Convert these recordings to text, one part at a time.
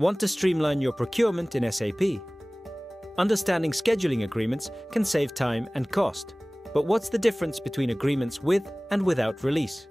Want to streamline your procurement in SAP? Understanding scheduling agreements can save time and cost. But what's the difference between agreements with and without release?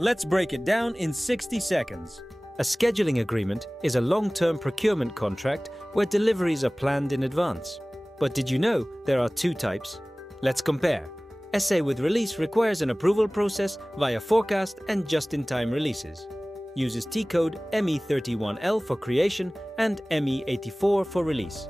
Let's break it down in 60 seconds. A scheduling agreement is a long-term procurement contract where deliveries are planned in advance. But did you know there are two types? Let's compare. SA with release requires an approval process via forecast and just-in-time releases uses T-code ME31L for creation and ME84 for release.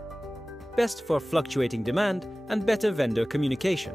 Best for fluctuating demand and better vendor communication.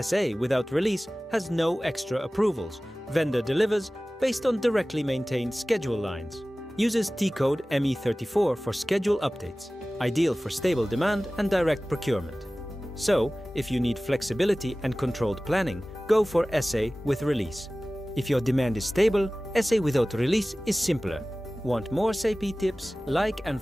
SA without release has no extra approvals. Vendor delivers based on directly maintained schedule lines. Uses T-code ME34 for schedule updates, ideal for stable demand and direct procurement. So, if you need flexibility and controlled planning, go for SA with release. If your demand is stable, SA without release is simpler. Want more SAP tips? Like and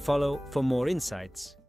follow for more insights.